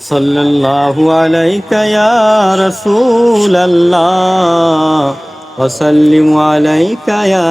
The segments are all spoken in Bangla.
صلى الله عليك يا رسول الله وسلم عليك يا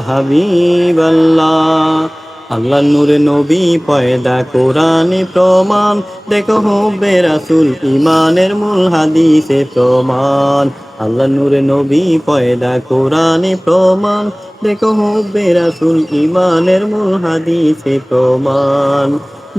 حبيب الله আল্লাহ নূরে নবী পয়দা কোরআনে প্রমাণ দেখো হবে রাসুল ইমানের মূল হাদিসে প্রমাণ আল্লাহ নূরে নবী পয়দা কোরআনে প্রমাণ দেখো হবে রাসুল ইমানের মূল হাদিসে প্রমাণ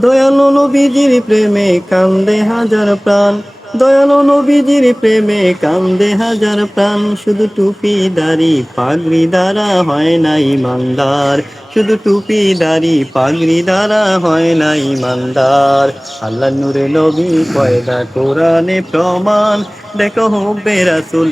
দয়ালু নবীজির প্রেমে কান্দে হাজার প্রাণ। দয়ালু নবীজির প্রেমে কান্দে হাজার প্রাণ। শুধু টুপি, দাড়ি, পাগড়ি দ্বারা হয় না ইমানদার। শুধু টুপি, দাড়ি, পাগড়ি দ্বারা হয় না ইমানদার। আল্লাহ নূরে নবী পয়দা কোরআনে প্রমাণ। দেখো হবে রাসুল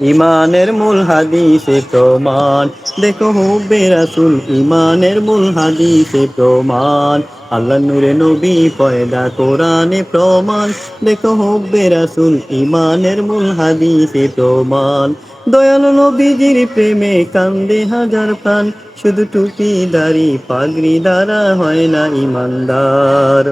ইমানের মূল হাদিসে প্রমাণ। দেখো হুবে রাসুল ইমানের মূল হাদিসে প্রমাণ। আল্লাহ নূরে নবী পয়দা কোরআনে প্রমাণ। দেখো হুবে রাসুল ইমানের মূল হাদিসে প্রমাণ। দয়ালু নবীজির প্রেমে কান্দে হাজার প্রাণ। শুধু টুপি দাড়ি পাগড়ি দ্বারা হয় না ইমানদার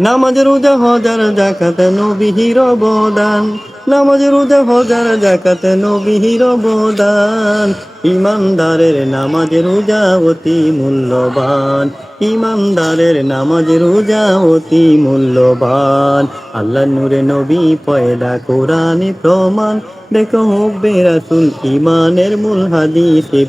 নামাজ, রোজা হজার জাকাত নবীহির অবদান। নামাজ রোজা হজার জাকাত নবীহির অবদান। ইমানদারের নামাজ রোজা অতি মূল্যবান। ইমানদারের নামাজ রোজা অতি মূল্যবান। আল্লাহ নূরে নবী পয়দা কোরআনে প্রমাণ। দেখো হবে রাসুল ইমানের মূল হাদিসে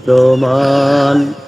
প্রমাণ।